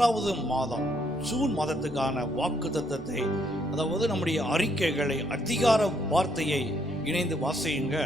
ஆறாவது மாதம் ஜூன் மாதத்துக்கான வாக்கு தத்தத்தை அதாவது நம்முடைய அறிக்கைகளை அதிகார வார்த்தையை இணைந்து வாசியுங்க.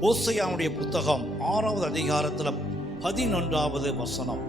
ஓசையாவுடைய புத்தகம் ஆறாவது அதிகாரத்துல பதினொன்றாவது வசனம்.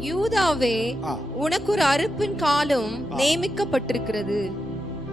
யூதாவே. உனக்கு ஒரு அறுப்பின் காலம் நியமிக்கப்பட்டிருக்கிறது.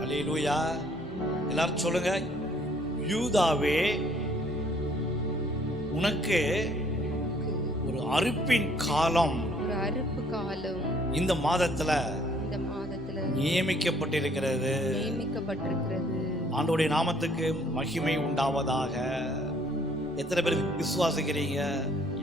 அல்லேலூயா. எல்லாரும் சொல்லுங்க. யூதாவே உனக்கு ஒரு அறுப்பின் காலம். ஒரு அறுப்பு காலம். இந்த மாதத்துல இந்த மாதத்துல நியமிக்கப்பட்டிருக்கிறது. நியமிக்கப்பட்டிருக்கிறது. ஆண்டோடைய நாமத்துக்கு மகிமை உண்டாவதாக. எத்தனை பேர் விசுவாசிக்கிறீங்க?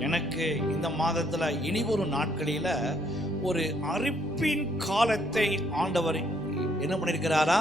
எனக்கு இந்த மாதத்துல இனி ஒரு நாட்களில ஒரு அறுப்பின் காலத்தை ஆண்டவர் என்ன பண்ணியிருக்கிறாரா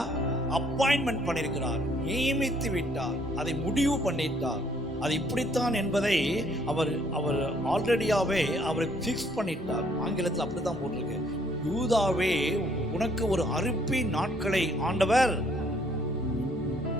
அப்பாயின்மெண்ட் பண்ணியிருக்கிறார் நியமித்து விட்டார். அதை முடிவு பண்ணிட்டார். அது இப்படித்தான் என்பதை அவர் அவர் ஆல்ரெடியாகவே அவர் ஃபிக்ஸ் பண்ணிட்டார். ஆங்கிலத்தில் அப்படி தான் போட்டிருக்கு. யூதாவே உனக்கு ஒரு அறுப்பின் நாட்களை ஆண்டவர்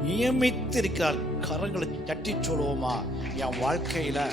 நியமித்திருக்கிறார். கரங்களை தட்டி சொல்லுவோமா? என் வாழ்க்கையில்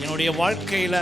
என்னுடைய வாழ்க்கையில்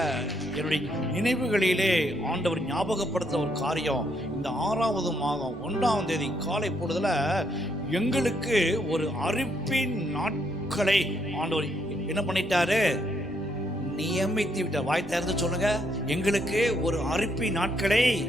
என்னுடைய நினைவுகளிலே ஆண்டவர் ஞாபகப்படுத்துகிற ஒரு காரியம். இந்த ஆறாவது மாதம் ஒன்றாம் தேதி காலை பொழுதுல எங்களுக்கு ஒரு அறுப்பின் நாட் ஆண்டவர் என்ன பண்ணிட்டாரு? நியமித்து விட்டார் வாய் திறந்து சொல்லுங்க. எங்களுக்கு ஒரு அறுப்பி நாட்களை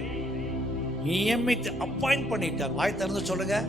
நியமித்து அப்பாயிண்ட் பண்ணிட்டார். வாய் திறந்து சொல்லுங்க.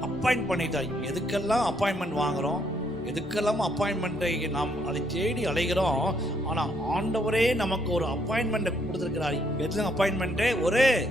அப்பாயிண்ட் பண்ணிட்டார். எதுக்கெல்லாம் அப்பாயின்மெண்ட் வாங்குறோம்? எதுக்கெல்லாம் அப்பாயின்மெண்ட்டை நாம் அதை தேடி அலைகிறோம்? ஆனால் ஆண்டவரே நமக்கு ஒரு அப்பாயின்மெண்ட்டை கொடுத்துருக்கிறார். எதுலாம் அப்பாயின்மெண்ட்டு ஒரு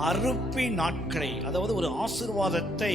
அறுப்பி நாட்களை அதாவது ஒரு ஆசிர்வாதத்தை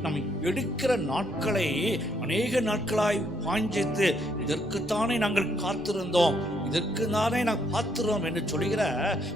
நாம் எடுக்கிற நாட்களை அநேக நாட்களாய் வாஞ்சித்து இதற்குத்தானே நாங்கள் காத்திருந்தோம் இதற்கு தானே நாங்கள் காத்திருந்தோம் என்று சொல்லுகிற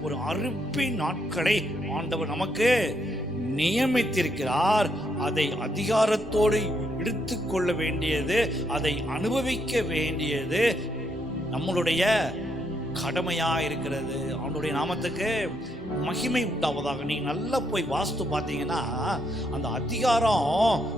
ஒரு அறுப்பி நாட்களை ஆண்டவர் நமக்கு நியமித்திருக்கிறார். அதை அதிகாரத்தோடு எடுத்துக்கொள்ள வேண்டியது அதை அனுபவிக்க வேண்டியது நம்மளுடைய கடமையாக இருக்கிறது அவனுடைய நாமத்துக்கு மகிமை உண்டாவதாக. நீங்கள் நல்லா போய் வாஸ்து பார்த்தீங்கன்னா அந்த அதிகாரம்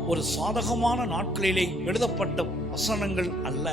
ஒரு சாதகமான நாட்களிலே எழுதப்பட்ட வசனங்கள் அல்ல.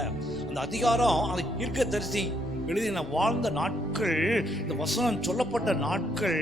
அந்த அதிகாரம் அதை தீர்க்க தரிசி எழுதின வாழ்ந்த நாட்கள் இந்த வசனம் சொல்லப்பட்ட நாட்கள்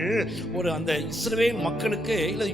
ஒரு அந்த இஸ்ரவேல் மக்களுக்கு இல்லை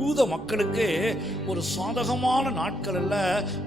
யூத மக்களுக்கு ஒரு சாதகமான நாட்கள் அல்ல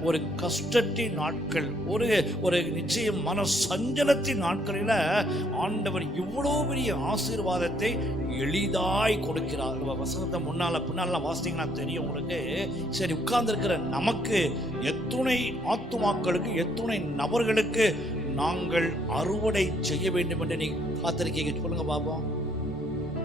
ஒரு கஷ்டத்தின் நாட்கள் ஒரு ஒரு நிச்சயம் மன சஞ்சலத்தின் நாட்களில் ஆண்டவர் இவ்வளோ பெரிய ஆசீர்வாதத்தை எளிதாய் கொடுக்கிறார். நம்ம வசனத்தை முன்னால் பின்னால் வாசித்தீங்கன்னா தெரியும் உங்களுக்கு. சரி உட்கார்ந்துருக்கிற நமக்கு எத்துணை ஆத்துமாக்களுக்கு எத்துணை நபர்களுக்கு நாங்கள் அறுவடை செய்ய வேண்டும் என்று நீங்க பார்த்துருக்கீங்க. சொல்லுங்க பாப்போம்.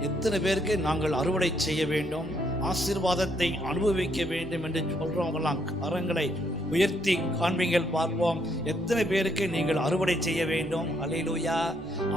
எத்தனை பேருக்கு நாங்கள் அறுவடை செய்ய வேண்டும்? ஆசீர்வாதத்தை அனுபவிக்க வேண்டும் என்று சொல்றவங்களாம் கரங்களை உயர்த்தி காண்பீங்கள் பார்ப்போம். எத்தனை பேருக்கு நீங்கள் அறுவடை செய்ய வேண்டும்? அலையிலூயா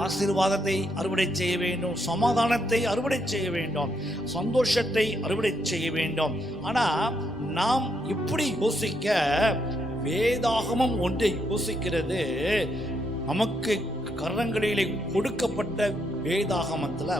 ஆசீர்வாதத்தை அறுவடை செய்ய வேண்டும். சமாதானத்தை அறுவடை செய்ய வேண்டும். சந்தோஷத்தை அறுவடை செய்ய வேண்டும். ஆனா நாம் இப்படி யோசிக்க வேதாகமம் ஒன்றை யோசிக்கிறது. நமக்கு கரங்களிலே கொடுக்கப்பட்ட வேதாகமத்தில்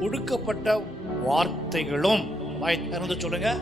கொடுக்கப்பட்ட வார்த்தைகளும் வாய் திறந்து சொல்லுங்க.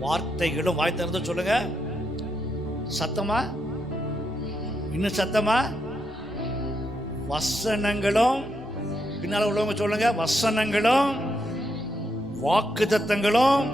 வார்த்தைகளும் வாய் திறந்து சொல்லுங்க. சத்தமா? இன்னும் சத்தமா? வசனங்களும். பின்னால் உள்ளவங்க சொல்லுங்க. வசனங்களும் வாக்குத்தத்தங்களும்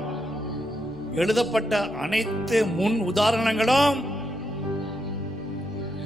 எழுதப்பட்ட அனைத்து முன் உதாரணங்களும்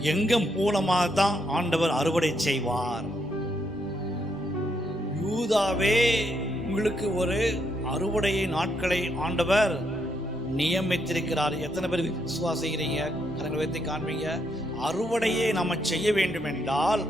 எங்க மூலமாக தான் ஆண்டவர் அறுவடை செய்வார். யூதாவே உங்களுக்கு ஒரு அறுவடையை நாட்களை ஆண்டவர் நியமித்திருக்கிறார். எத்தனை பேர் விசுவாசிக்கிறீங்க? கரங்கள் வைத்து காண்பீங்க. அறுவடையை நாம் செய்ய வேண்டும் என்றால்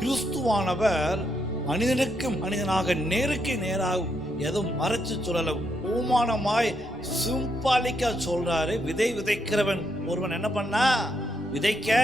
கிறிஸ்துவானவர் மனிதனுக்கு மனிதனாக நேருக்கு நேராக எதுவும் மறைச்சு சொல்லல. ஓமானமாய் சிம்பாலிக்கா சொல்றாரு. விதை விதைக்கிறவன் ஒருவன் என்ன பண்ணா? விதைக்க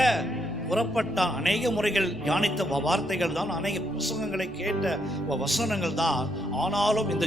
புறப்பட்ட அநேக முறைகள் தியானித்த வார்த்தைகள் தான் அநேக புசகங்களை கேட்ட வசனங்கள் தான். ஆனாலும் இந்த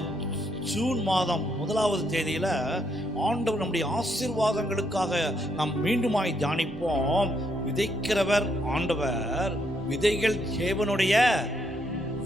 ஜூன் மாதம் முதலாவது தேதியில் ஆண்டவர் நம்முடைய ஆசீர்வாதங்களுக்காக நாம் மீண்டுமாய் தியானிப்போம். விதைக்கிறவர் ஆண்டவர் விதைகள் தேவனுடைய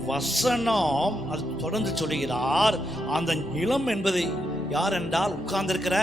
வசனம். அது தொடர்ந்து சொல்லுகிறார். அந்த நிலம் என்பது யார் என்றால் உட்கார்ந்திருக்கிற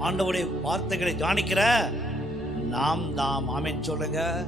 ஆண்டவருடைய வார்த்தைகளை தியானிக்கிற நாம் தாம். ஆமேன். சொல்லுங்க.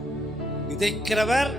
விதைக்கிறவர்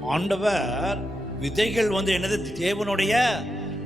ஆண்டவர் விதைகள் வந்து என்னது? தேவனுடைய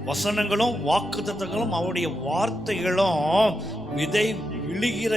வசனங்களும் வாக்குத்தத்தங்களும் அவருடைய வார்த்தைகளும் விதை விழுகிற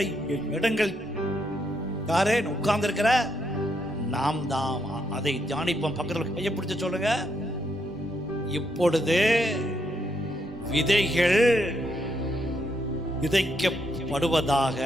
இடங்கள். யாரே உட்கார்ந்திருக்கிற? நாம் தான் அதை தியானிப்போம். பக்கத்தில் கையை பிடிச்ச சொல்லுங்க. இப்பொழுது விதைகள் விதைக்கப்படுவதாக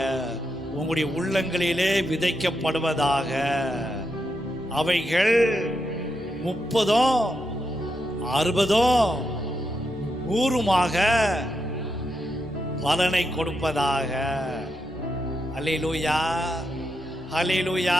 உங்களுடைய உள்ளங்களிலே விதைக்கப்படுவதாக அவைகள் முப்பதும் அறுபதும் ஊருமாக பலனை கொடுப்பதாக. அலையிலூயா அலையிலூயா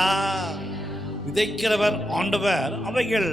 விதைக்கிறவர் ஆண்டவர் அவைகள்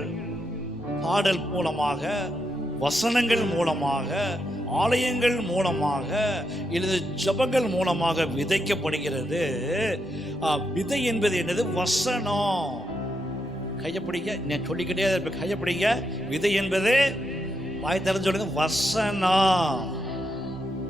பாடல் மூலமாக வசனங்கள் மூலமாக ஆலயங்கள் மூலமாக இல்லது ஜபங்கள் மூலமாக விதைக்கப்படுகிறது. விதை என்பது என்னது? வசனம். கையப்பிடிங்க நான் சொல்லிக்கிட்டே இருப்பேன். கையப்பிடிங்க விதை என்பது வாய் திறந்து சொல்லுங்க வசனம்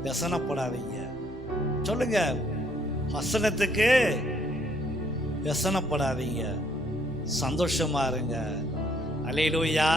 விசனப்படாதீங்க. சொல்லுங்க வசனத்துக்கு விசனப்படாதீங்க. சந்தோஷமா இருங்க. அலையிலூயா.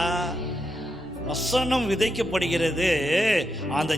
வசனம் விதைக்கப்படுகிறது. அந்த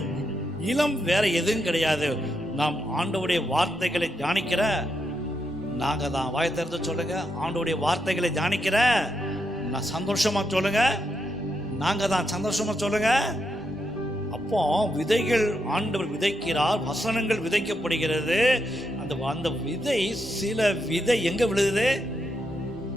இளம் வேற எதுவும் கிடையாது. நாம் ஆண்டவுடைய வார்த்தைகளை தியானிக்கிற நாங்கள் தான் வாய் திறந்து சொல்லுங்க ஆண்டோடைய வார்த்தைகளை தியானிக்கிற நான் சந்தோஷமா சொல்லுங்க நாங்கள் தான் சந்தோஷமா சொல்லுங்க. அப்போ விதைகள் ஆண்டவர் விதைக்கிறார் வசனங்கள் விதைக்கப்படுகிறது. அந்த அந்த விதை சில விதை எங்க விழுகுது?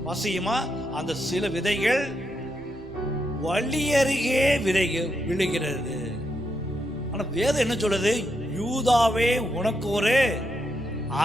வசியமா? அந்த சில விதைகள் வழியருகே விதை விழுகிறது. ஆனால் வேதம் என்ன சொல்லுது? யூதாவே உனக்கு ஒரு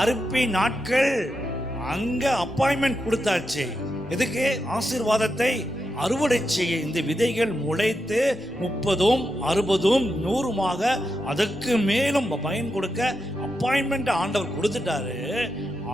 அறுப்பி நாட்கள் அங்க அப்பாயின்மெண்ட் கொடுத்தாச்சு. எதுக்கு? ஆசீர்வாதத்தை அறுவடை செய்ய இந்த விதைகள் முளைத்து முப்பதும் அறுபதும் நூறுமாக அதற்கு மேலும் பயன் கொடுக்க அப்பாயின்மெண்ட் ஆண்டவர் கொடுத்துட்டாரு.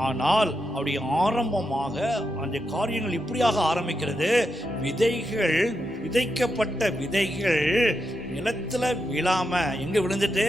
ஆனால் அப்படி ஆரம்பமாக அந்த காரியங்கள் இப்படியாக ஆரம்பிக்கிறது. விதைகள் விதைக்கப்பட்ட விதைகள் நிலத்தில் விழாம எங்க விழுந்துட்டு?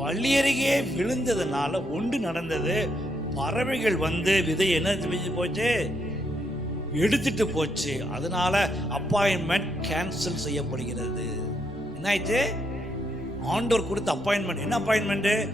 வழி அருகே விழுந்ததுனால ஒன்று நடந்தது. பறவைகள் வந்து விதை என்ன போச்சு? எடுத்துட்டு போச்சு. அதனால அப்பாயின்மெண்ட் கேன்சல் செய்யப்படுகிறது. என்ன ஆண்டோர் கொடுத்த அப்பாயின்மெண்ட் என்ன அப்பாயின்மெண்ட்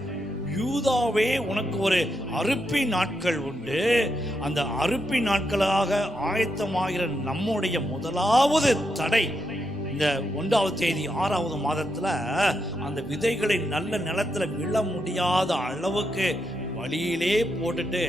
யூதாவே உனக்கு ஒரு அறுப்பி நாட்கள் உண்டு. அந்த அறுப்பி நாட்களாக ஆயத்தமாகிற நம்முடைய முதலாவது தடை இந்த ஒன்றாவது தேதி ஆறாவது மாதத்தில் அந்த விதைகளை நல்ல நிலத்தில் விழ முடியாத அளவுக்கு வழியிலே போட்டுட்டு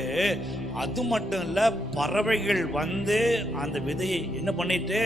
அது மட்டும் இல்லை பறவைகள் வந்து அந்த விதையை என்ன பண்ணிட்டு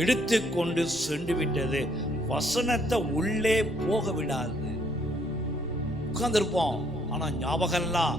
எடுத்து கொண்டு சென்று விட்டது. வசனத்தை உள்ளே போக விடாது. உட்கார்ந்துருப்போம். ஆனால் ஞாபகம் எல்லாம்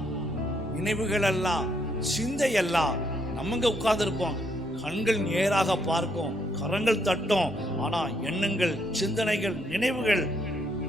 நினைவுகள் எல்லாம் சிந்தையெல்லாம் நம்மங்க உட்கார்ந்துருப்போம். கண்கள் நேராக பார்க்கும் கரங்கள் தட்டும். ஆனால் எண்ணங்கள் சிந்தனைகள் நினைவுகள்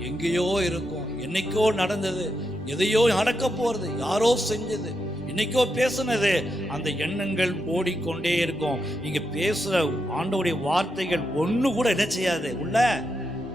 எங்கேயோ இருக்கும். என்னைக்கோ நடந்தது. எதையோ நடக்க போறது யாரோ செஞ்சது. இன்னைக்கோ பேசுனது அந்த எண்ணங்கள் ஓடிக்கொண்டே இருக்கும். இங்க பேசுற ஆண்டவுடைய வார்த்தைகள் ஒன்று கூட என்ன செய்யாது உள்ள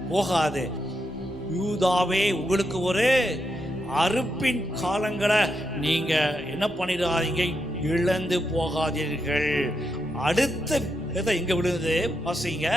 போகாது. யூதாவே உங்களுக்கு ஒரு அறுப்பின் காலங்களை நீங்க என்ன பண்ணிடாதீங்க இழந்து போகாதீர்கள். அடுத்த விதை இங்க விழுது? பசிங்க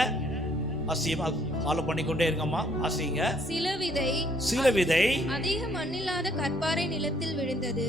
வாசியமா ஃபாலோ பண்ணிக்கொண்டே இருக்கம்மா. வாசிங்க சில விதை சில விதை அதிக மண்ணில்லாத கற்பாறை நிலத்தில் விழுந்தது.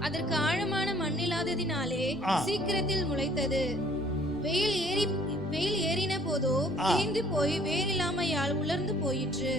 அதற்கு ஆழமான மண்ணில்லாததினாலே. சீக்கிரத்தில் முளைத்தது. வெயில் ஏறி வெயில் ஏறின போதோ. தீந்து போய் வேறில்லாமையால் உலர்ந்து போயிற்று.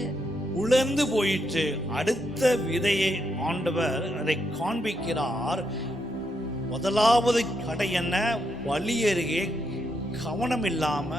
உலர்ந்து போயிற்று. அடுத்த விதையை ஆண்டவர் அதை காண்பிக்கிறார். முதலாவது கடை என்ன? வழி அருகே கவனம் இல்லாம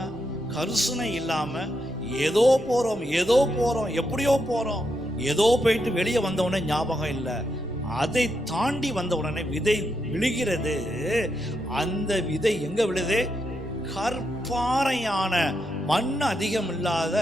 கருசனை இல்லாமல் ஏதோ போகிறோம் ஏதோ போகிறோம் எப்படியோ போகிறோம் ஏதோ போயிட்டு வெளியே வந்த உடனே ஞாபகம் இல்லை. அதை தாண்டி வந்த உடனே விதை விழுகிறது. அந்த விதை எங்கே விழுது? கற்பாறையான மண் அதிகம் இல்லாத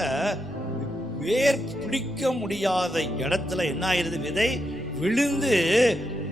வேர் பிடிக்க முடியாத இடத்துல என்ன ஆயிருது விதை? விழுந்து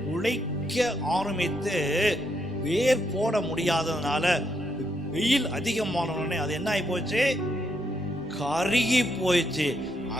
உழைக்க ஆரம்பித்து வேர் போட முடியாததுனால வெயில் அதிகமான உடனே அது என்ன ஆகி போச்சு கருகி போயிடுச்சு.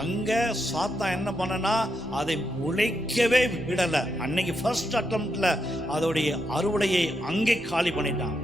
அங்க சாத்தா என்ன பண்ணனா அதை உழைக்கவே விடல. அன்னைக்கு ஃபர்ஸ்ட் அட்டம்ப்ட்ல அதோடைய அறுவடையை அங்கே காலி பண்ணிட்டான்.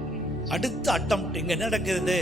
அடுத்த அட்டம்ப்ட் இங்க என்ன நடக்கிறது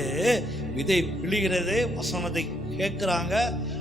விதை விழுகிறது வசனத்தை கேட்குறாங்க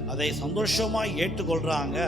அதை சந்தோஷமா ஏற்றுக்கொள்றாங்க.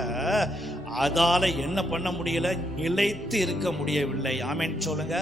அதால என்ன பண்ண முடியல? நிலைத்து இருக்க முடியவில்லை. ஆமேன்னு சொல்லுங்க.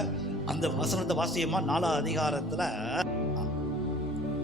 அந்த வசனத்தை வாசியமா நாலாவது அதிகாரத்துல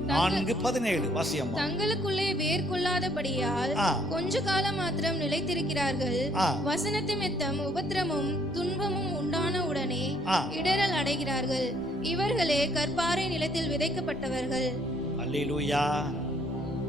நான்கு பதினேழு வாசியம்மா. தங்களுக்குள்ளே வேர் கொள்ளாதபடியால் கொஞ்ச காலம் மாத்திரம் நிலைத்திருக்கிறார்கள். ஆ. வசனத்து மெத்தம் உபத்திரமும் துன்பமும் உண்டான உடனே இடரல் அடைகிறார்கள். இவர்களே கற்பாறை நிலத்தில் விதைக்கப்பட்டவர்கள். அல்லேலூயா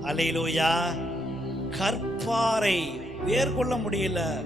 அல்லேலூயா. கற்பாறை வேர் கொள்ள முடியல.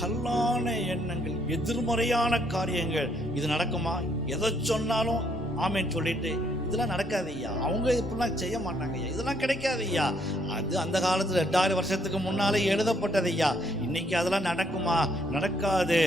கல்லான எண்ணங்கள் எதிர்மறையான காரியங்கள். இது நடக்குமா? எதை சொன்னாலும் ஆமேன்னு சொல்லிட்டு இதெல்லாம் நடக்காது ஐயா. அவங்க இப்படிலாம் செய்ய மாட்டாங்க ஐயா. இதெல்லாம் கிடைக்காது ஐயா. அது அந்த காலத்தில் ரெண்டாயிரம் வருஷத்துக்கு முன்னாலே எழுதப்பட்டது ஐயா. இன்னைக்கு அதெல்லாம் நடக்குமா? நடக்காது.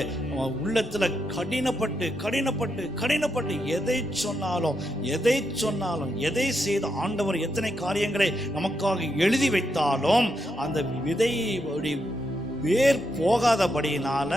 உள்ளத்தில் கடினப்பட்டு கடினப்பட்டு கடினப்பட்டு எதை சொன்னாலும் எதை சொன்னாலும் எதை செய்த ஆண்டவர் எத்தனை காரியங்களை நமக்காக எழுதி வைத்தாலும் அந்த விதை அப்படி வேர் போகாதபடியினால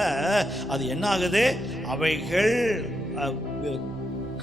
அது என்ன ஆகுது அவைகள்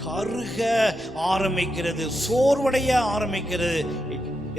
கருக ஆரம்பிக்கிறது சோர்வடைய ஆரம்பிக்கிறது.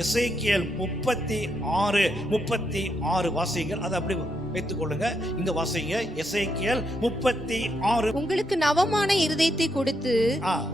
எசேக்கியல் முப்பத்தி ஆறு முப்பத்தி ஆறு வாசிங்கள் அதை அப்படி வைத்துக் கொள்ளுங்க இங்க வாசிங்க எசேக்கியல் முப்பத்தி ஆறு. உங்களுக்கு நவமான இருதயத்தை கொடுத்து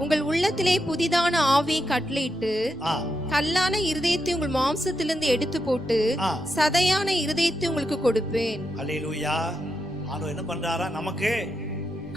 உங்கள் உள்ளத்திலே புதிதான ஆவியை கட்டளையிட்டு கல்லான இருதயத்தை உங்கள் மாம்சத்திலிருந்து எடுத்து போட்டு சதையான இருதயத்தை உங்களுக்கு கொடுப்பேன். அல்லேலூயா ஆண்டவர் என்ன பண்றாரா? நமக்கு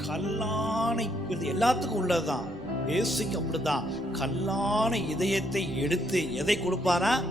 கல்லான இது எல்லாத்துக்கும் உள்ளதுதான். பேசிக் அப்படிதான் கல்லான இதயத்தை எடுத்து எதை கொடுப்பாரா?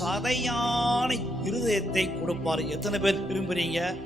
சதையான இருதயத்தை கொடுப்பாரு. எத்தனை பேர் விரும்புறீங்க?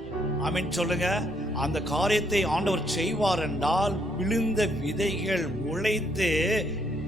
ஆமென் சொல்லுங்க. அந்த காரியத்தை ஆண்டவர் செய்வார் என்றால் விழுந்த விதைகள் முளைத்து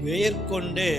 வேர்கொண்டு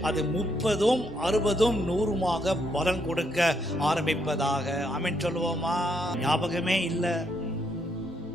அது முப்பதும் அறுபதும் நூறுமாக பலன் கொடுக்க ஆரம்பிப்பதாக. ஆமென் சொல்லுவோமா? ஞாபகமே இல்லை.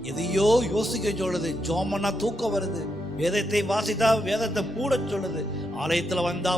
எதையோ யோசிக்க சொல்லுது ஜோமனா தூக்கம் வருது வேதத்தை வாசித்தா வேதத்தை கூட சொல்லுது ஆலயத்துல வந்தா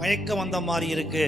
மயக்கம் வந்த மாதிரி இருக்கு.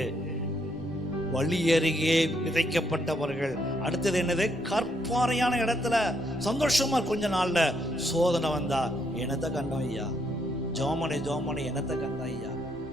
வழி அருகே விதைக்கப்பட்டவர்கள். அடுத்தது என்னது? கற்பாறையான இடத்துல சந்தோஷமா கொஞ்ச நாள்ல சோதனை வந்தா என்னத்தை கண்டோம் ஐயா? ஜோமனை ஜோமனை என்னத்தை கண்டோம் ஐயா?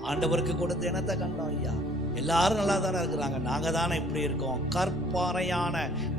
ஆண்டவருக்கு கொடுத்த என்னத்தை கண்டோம் ஐயா? எல்லாரும் நல்லா தானே இருக்கிறாங்க. நாங்கள் தானே இப்படி இருக்கோம். கற்பாறையான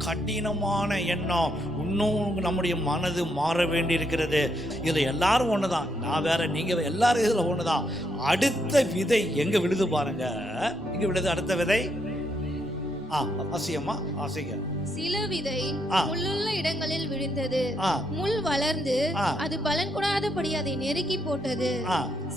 கடினமான எண்ணம் இன்னும் நம்முடைய மனது மாற வேண்டி இருக்கிறது இதுல எல்லாரும் தான் நான் வேற நீங்கள் எல்லாரும் இதில் ஒன்று தான் அடுத்த விதை எங்கே விழுது பாருங்க. இங்கே விழுது அடுத்த விதை. ஆ அவசியமா? ஆசைங்க சில விதை. முள்ளுள்ள இடங்களில் விழுந்தது. முள் வளர்ந்து அது பலன் கூடாதபடி அதை நெருக்கி போட்டது.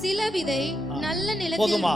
சில விதை நல்ல நிலத்தில் போதுமா?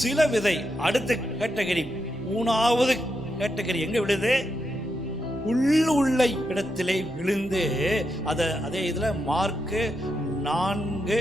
சில விதை அடுத்த கேட்டகரி மூணாவது கேட்டகரி எங்க விழுது? உள்ள உள்ள இடத்திலே விழுந்து அத அதே இதுல மார்க்கு நான்கு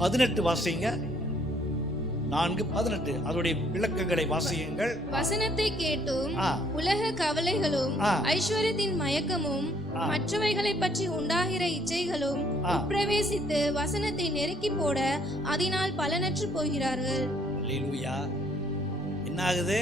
பதினெட்டு வாசிங்க. நான்கு பதினெட்டு. அதனுடைய விளக்கங்களை வாசியுங்கள். வசனத்தை கேட்டும் உலக கவலைகளும். ஐஸ்வர்யத்தின் மயக்கமும். மற்றவைகளை பற்றி உண்டாகிற இச்சைகளும். பிரவேசித்து வசனத்தை நெருக்கி போட அதனால் பலனற்று போகிறார்கள். என்ன ஆகுது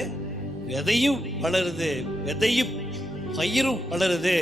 விதையும் வளருது. விதையும் பயிரும் வளருது.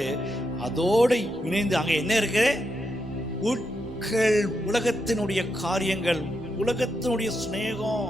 அதோடு இணைந்து அங்க என்ன இருக்கு? உட்கள் உலகத்தினுடைய காரியங்கள் உலகத்தினுடைய சிநேகம்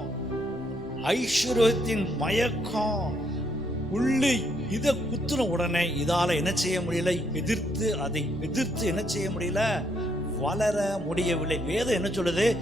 ஐஸ்வர்யத்தின் மயக்கம் உள்ளே இதை குத்துன உடனே இதால் என்ன செய்ய முடியல? எதிர்த்து அதை எதிர்த்து என்ன செய்ய முடியல? வளர முடியவில்லை. வேதம் என்ன சொல்லுது?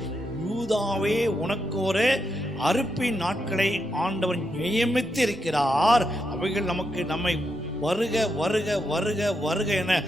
யூதாவே உனக்கு ஒரு அறுப்பின் நாட்களை ஆண்டவன் நியமித்து இருக்கிறார். அவைகள் நமக்கு நம்மை வருக வருக வருக வருக என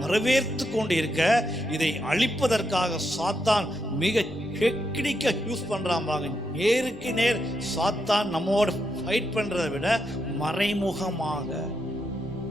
வரவேற்று கொண்டு இருக்க இதை அழிப்பதற்காக சாத்தான் மிக டெக்னிக்கை யூஸ் பண்றான் பாங்க நேருக்கு நேர் சாத்தான் நம்மோட ஃபைட் பண்ணுறதை விட மறைமுகமாக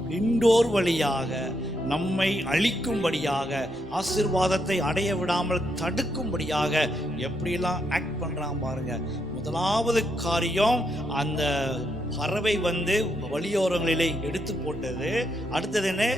இண்டோர் வழியாக நம்மை அழிக்கும்படியாக ஆசீர்வாதத்தை அடைய விடாமல் தடுக்கும்படியாக எப்படிலாம் ஆக்ட் பண்ணுறான் பாருங்க. முதலாவது காரியம் அந்த பறவை வந்து வழியோரங்களிலே எடுத்து போட்டது. அடுத்தது என்ன?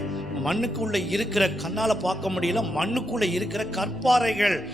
இருக்கிற கண்ணால் பார்க்க முடியல மண்ணுக்குள்ளே இருக்கிற கற்பாறைகள்.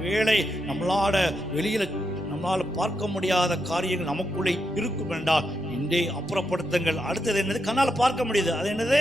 வேலை நம்மளால வெளியில நம்மளால் பார்க்க முடியாத காரியங்கள் நமக்குள்ளே இருக்கும் என்றால் இன்றே அப்புறப்படுத்துங்கள். அடுத்தது என்னது? கண்ணால் பார்க்க முடியுது. அது என்னது?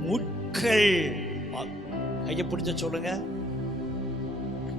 முட்கள். கையை பிடிச்ச சொல்லுங்க.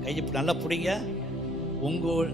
கையை நல்லா பிடிங்க. உங்க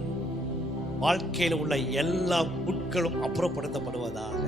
வாழ்க்கையில் உள்ள எல்லா முட்களும் அப்புறப்படுத்தப்படுவதாக.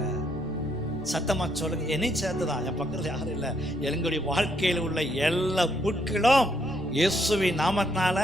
சத்தமா சொல்லுங்க. என்னை சேர்த்துதான் என் பக்கத்தில் யாரும் இல்லை. எங்களுடைய வாழ்க்கையில் உள்ள எல்லா முட்களும் இயேசுவின் நாமத்தினால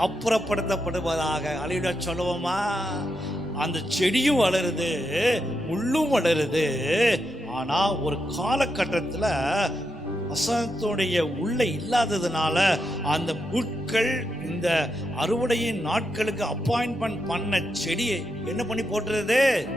அப்புறப்படுத்தப்படுவதாக அழிவிட சொல்லுவோமா? அந்த செடியும் வளருது முள்ளும் வளருது. ஆனால் ஒரு காலகட்டத்தில் வசனத்துடைய உள்ள இல்லாததுனால அந்த புட்கள் இந்த அறுவடையின் நாட்களுக்கு அப்பாயின்மெண்ட் பண்ண செடியை என்ன பண்ணி போட்டுறது?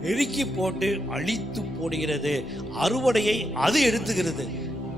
நெருக்கி போட்டு அழித்து போடுகிறது. அறுவடையை அது எடுத்துக்கிறது.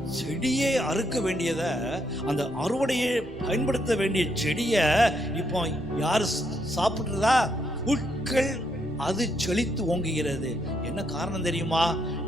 செடியை அறுக்க வேண்டியதை அந்த அறுவடையை பயன்படுத்த வேண்டிய செடியை இப்போ யார் சாப்பிட்றதா? புட்கள் அது செழித்து ஓங்குகிறது. என்ன காரணம் தெரியுமா?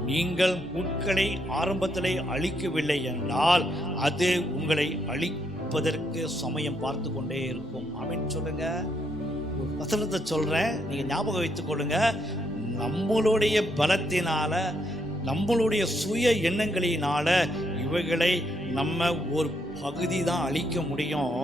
நீங்கள் புட்களை ஆரம்பத்தில் அழிக்கவில்லை என்றால் அது உங்களை அழிப்பதற்கு சமயம் பார்த்து கொண்டே இருக்கும். அப்படின்னு சொல்லுங்க. ஒரு வசனத்தை சொல்கிறேன் நீங்கள் ஞாபகம் வைத்துக் கொள்ளுங்க. நம்மளுடைய பலத்தினால நம்மளுடைய சுய எண்ணங்களினால இவைகளை நம்ம ஒரு பகுதி தான் அழிக்க முடியும்.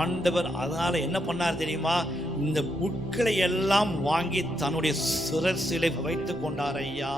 ஆண்டவர் அதனால் என்ன பண்ணார் தெரியுமா? இந்த புட்களை எல்லாம் வாங்கி தன்னுடைய சிறசிலை வைத்து கொண்டார் ஐயா.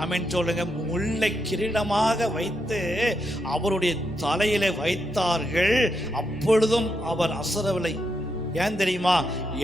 ஆமென் சொல்லுங்க. முல்லை கிரீடமாக வைத்து அவருடைய தலையில வைத்தார்கள். அப்பொழுதும் அவர் அசரவில்லை. ஏன் தெரியுமா?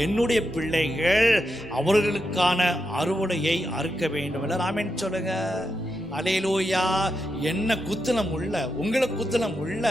என்னுடைய பிள்ளைகள் அவர்களுக்கான அறுவடையை அறுக்க வேண்டும். இல்லை ஆமென் சொல்லுங்கள் அலையலோயா. என்ன குத்தலம் உள்ள உங்களை குத்தலம் உள்ள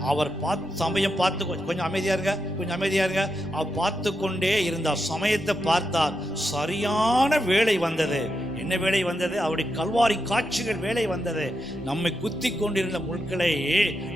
அவர் பார்த்து சமயம் பார்த்து கொஞ்சம் அமைதியா இருங்க கொஞ்சம் அமைதியா இருங்க. அவர் பார்த்து கொண்டே இருந்தார் சமயத்தை பார்த்தார். சரியான வேலை வந்தது. என்ன வேலை வந்தது? அவருடைய கல்வாரி காட்சிகள் வேலை வந்தது. நம்மை குத்தி கொண்டிருந்த முட்களை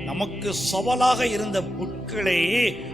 நமக்கு சவாலாக இருந்த முட்களை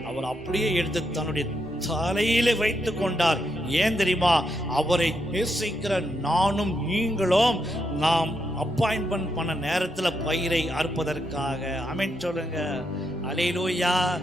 அவர் அப்படியே எடுத்து தன்னுடைய தலையில வைத்து கொண்டார். ஏன் தெரியுமா? அவரை நேசிக்கிற நானும் நீங்களும் நாம் அப்பாயின்மெண்ட் பண்ண நேரத்தில் பயிரை அறுப்பதற்காக. அமைன் சொல்லுங்க. அலையிலோயா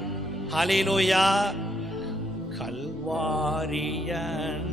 அலையிலோயா கல்வாரியன்பை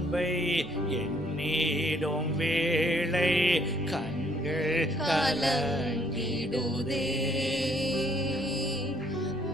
அன்பை எண்ணீடும் வேளை கண்கள் கலங்கிடுதே.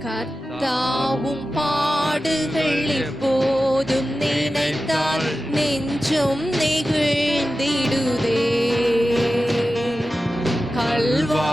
கர்த்தாவும் பாடுகள் இப்போதும் நினைத்தால் நெஞ்சும் நெகிழ்ந்திடுதே. கல்வா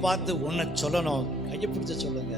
பார்த்து உன்னை சொல்லணும். கையை பிடிச்ச சொல்லுங்க.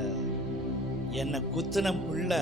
என்னை குத்தின புள்ள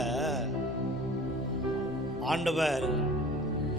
ஆண்டவர்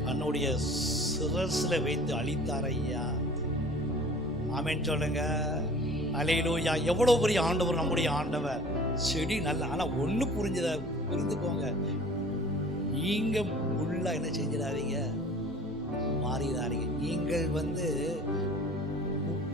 தன்னுடைய சிரசில் வைத்து அழித்தார் ஐயா. ஆமென் சொல்லுங்க. அலையிலோயா. எவ்வளவு பெரிய ஆண்டவர் நம்முடைய ஆண்டவர். செடி நல்ல ஆனால் ஒண்ணு புரிஞ்சத புரிந்துக்கோங்க நீங்கள் உள்ள என்ன செஞ்சிடாதீங்க. மாறிடாதீங்க. நீங்கள் வந்து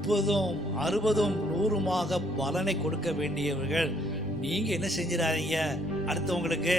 முப்பதும் அறுபதும் நூறுமாக பலனை கொடுக்க வேண்டியவர்கள் நீங்க என்ன செஞ்சிடாதீங்க? அடுத்தவங்களுக்கு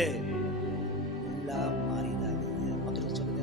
எல்லாம் மாறிடாதீங்க. மக்களுக்கு சொல்லுங்க.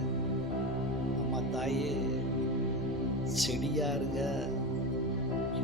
அம்மா தாயே செடியா இருங்க.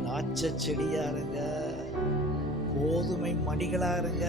நாச்ச செடியா இருங்க. கோதுமை மடிகளா இருங்க.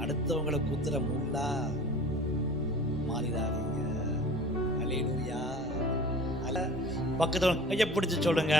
அடுத்தவங்களை குத்துற முள்ளா மாறிடாதீங்க. அலையிலுயா பக்கத்தில் கையை பிடிச்சு சொல்லுங்க.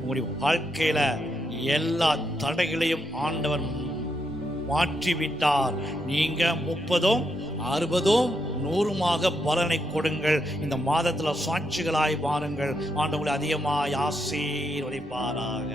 உங்களுடைய வாழ்க்கையில எல்லா தடைகளையும் ஆண்டவன் மாற்றி விட்டார் நீங்க முப்பதும் அறுபதும் நூறுமாக பலனை கொடுங்கள். இந்த மாதத்தில் சாட்சிகளாய் வாருங்கள் ஆண்டவங்களை அதிகமாய் ஆசீர்வதிப்பாராக.